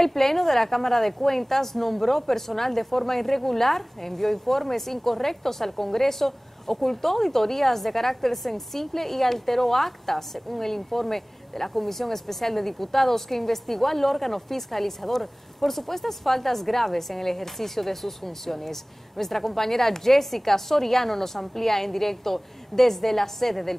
El Pleno de la Cámara de Cuentas nombró personal de forma irregular, envió informes incorrectos al Congreso, ocultó auditorías de carácter sensible y alteró actas, según el informe de la Comisión Especial de Diputados que investigó al órgano fiscalizador por supuestas faltas graves en el ejercicio de sus funciones. Nuestra compañera Jessica Soriano nos amplía en directo desde la sede del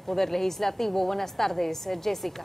Poder Legislativo. Buenas tardes, Jessica.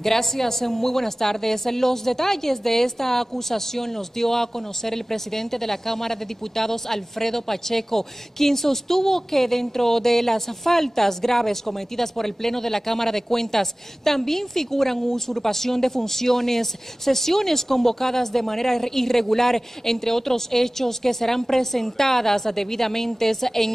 Gracias, muy buenas tardes. Los detalles de esta acusación los dio a conocer el presidente de la Cámara de Diputados, Alfredo Pacheco, quien sostuvo que dentro de las faltas graves cometidas por el Pleno de la Cámara de Cuentas también figuran usurpación de funciones, sesiones convocadas de manera irregular, entre otros hechos que serán presentadas debidamente en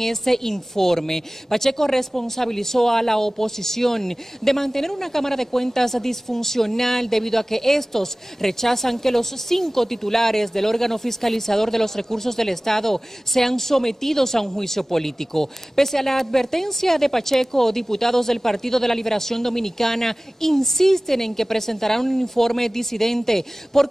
ese informe. Pacheco responsabilizó a la oposición de mantener una Cámara de Cuentas funcional debido a que estos rechazan que los cinco titulares del órgano fiscalizador de los recursos del Estado sean sometidos a un juicio político. Pese a la advertencia de Pacheco, diputados del Partido de la Liberación Dominicana insisten en que presentarán un informe disidente por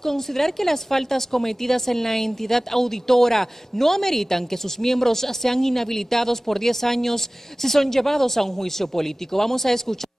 considerar que las faltas cometidas en la entidad auditora no ameritan que sus miembros sean inhabilitados por 10 años si son llevados a un juicio político. Vamos a escuchar.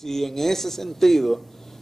Si en ese sentido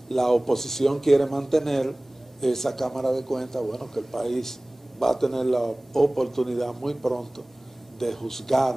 la oposición quiere mantener esa Cámara de Cuentas, bueno, que el país va a tener la oportunidad muy pronto de juzgar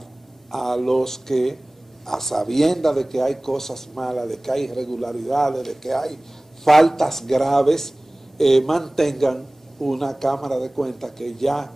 a los que, a sabienda de que hay cosas malas, de que hay irregularidades, de que hay faltas graves, eh, mantengan una Cámara de Cuentas que ya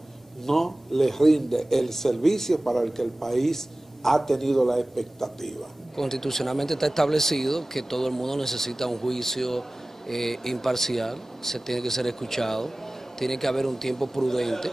no les rinde el servicio para el que el país ha tenido la expectativa. Constitucionalmente está establecido que todo el mundo necesita un juicio eh, imparcial, se tiene que ser escuchado, tiene que haber un tiempo prudente.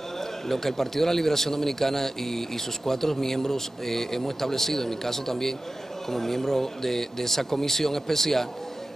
Lo que el Partido de la Liberación Dominicana y, sus cuatro miembros eh, hemos establecido, en mi caso también como miembro de, de esa comisión especial,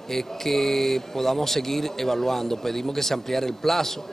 es que podamos seguir evaluando. Pedimos que se ampliara el plazo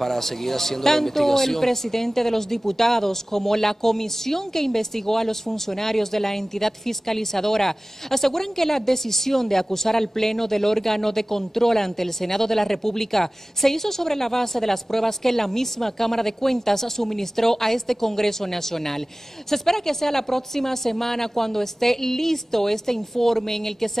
para seguir haciendo Tanto la investigación. el presidente de los diputados como la comisión que investigó a los funcionarios de la entidad fiscalizadora aseguran que la decisión de acusar al Pleno del órgano de control ante el Senado de la República se hizo sobre la base de las pruebas que la misma Cámara de Cuentas suministró a este Congreso Nacional. Se espera que sea la próxima semana cuando esté listo este informe en el que se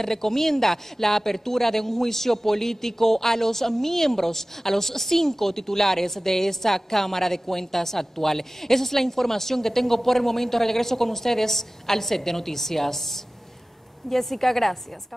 recomienda la apertura de un juicio político a los miembros, a los cinco titulares de esa Cámara de Cuentas actual. Esa es la información que tengo por el momento. Regreso con ustedes al set de noticias. Jessica, gracias.